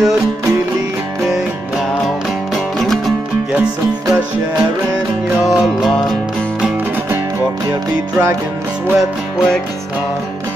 should be leaping now. Get some fresh air in your lungs, for here be dragons with quick tongues.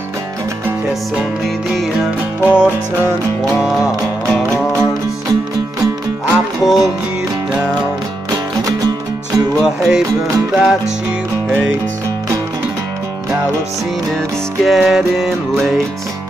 Kiss only the important ones. I pull you down to a haven that you hate. Now I've seen it's getting late.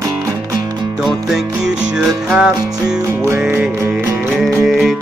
Don't think you should have to wait.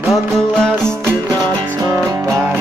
Nonetheless, do not turn back.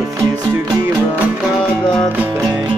Refuse to hear another thing.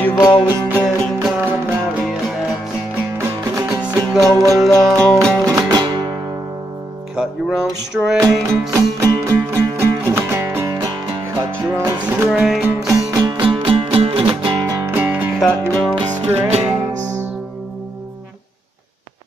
You've always been a marionette, so go alone. Cut your own strings. strings. Cut your own strings.